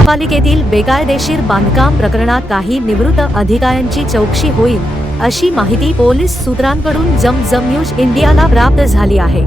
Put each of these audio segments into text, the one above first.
महापालिकेतील बेकायदेशीर बांधकाम प्रकरणात काही निवृत्त अधिकाऱ्यांची चौकशी होईल अशी माहिती पोलीस सूत्रांकडून जमजम न्यूज इंडियाला प्राप्त झाली आहे.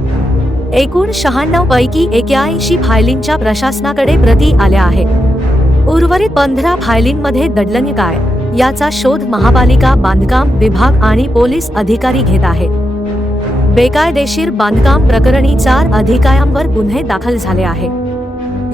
एकूण शहाण्णव पैकी एक्याऐंशी फायलींच्या प्रशासनाकडे प्रती आल्या आहेत. उर्वरित पंधरा फायलींमध्ये दडलंग काय याचा शोध महापालिका बांधकाम विभाग आणि पोलीस अधिकारी घेत आहेत. बेकायदेशीर बांधकाम प्रकरणी चार अधिकाऱ्यांवर गुन्हे दाखल झाले आहेत.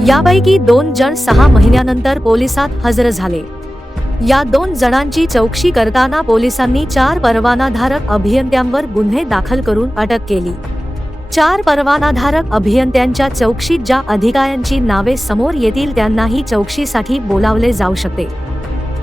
यापैकी दोन जण सहा महिन्यानंतर पोलिसात हजर झाले. या दोन जणांची चौकशी करताना पोलिसांनी चार परवानाधारक अभियंत्यांवर गुन्हे दाखल करून अटक केली. चार परवानाधारक अभियंत्यांच्या चौकशीत ज्या अधिकाऱ्यांची नावे समोर येतील त्यांनाही चौकशीसाठी बोलावले जाऊ शकते.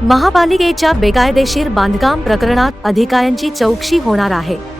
महापालिकेच्या बेकायदेशीर बांधकाम प्रकरणात अधिकाऱ्यांची चौकशी होणार आहे.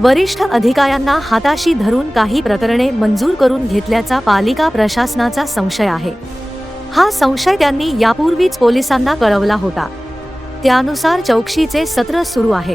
वरिष्ठ अधिकाऱ्यांना हाताशी धरून काही प्रकरणे मंजूर करून घेतल्याचा पालिका प्रशासनाचा संशय आहे. हा संशय त्यांनी यापूर्वीच पोलिसांना कळवला होता. त्यानुसार चौकशीचे सत्र सुरू आहे.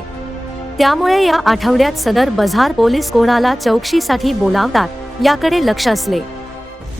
त्यामुळे या आठवड्यात सदर बझार पोलीस कोणाला चौकशीसाठी बोलावतात याकडे लक्ष असले.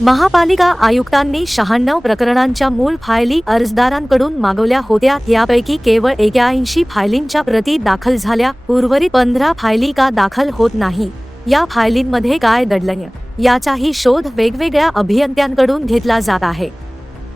महापालिका आयुक्तांनी शहाण्णव प्रकरणांच्या मूळ फायली अर्जदारांकडून मागवल्या होत्या. यापैकी केवळ एक्याऐंशी फायलींच्या प्रती दाखल झाल्या. उर्वरित पंधरा फायली का दाखल होत नाही? या फायलींमध्ये काय दडलंय? याचाही शोध वेगवेगळ्या अभियंत्यांकडून घेतला जात आहे.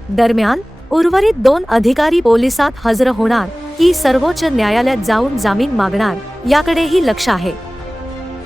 दरम्यान उर्वरित दोन अधिकारी पोलिसात हजर होणार की सर्वोच्च न्यायालयात जाऊन जामीन मागणार याकडेही लक्ष आहे.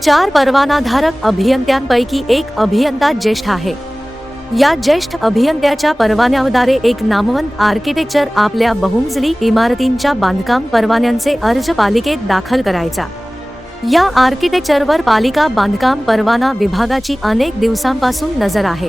चार परवानाधारक अभियंत्यांपैकी एक अभियंता ज्येष्ठ आहे. या ज्येष्ठ अभियंत्याच्या परवान्याद्वारे एक नामवंत आर्किटेक्चर आपल्या बहुमजली इमारतींच्या बांधकाम परवान्यांचे अर्ज पालिकेत दाखल करायचा. या आर्किटेक्चरवर पालिका बांधकाम परवाना विभागाची अनेक दिवसांपासून नजर आहे.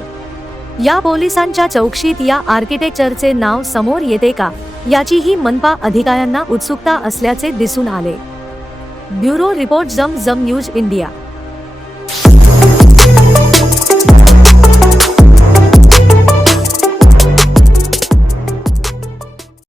या पोलिसांच्या चौकशीत या आर्किटेक्चरचे नाव समोर येते का याचीही मनपा अधिकाऱ्यांना उत्सुकता असल्याचे दिसून आले. ब्युरो रिपोर्ट जम जम न्यूज इंडिया.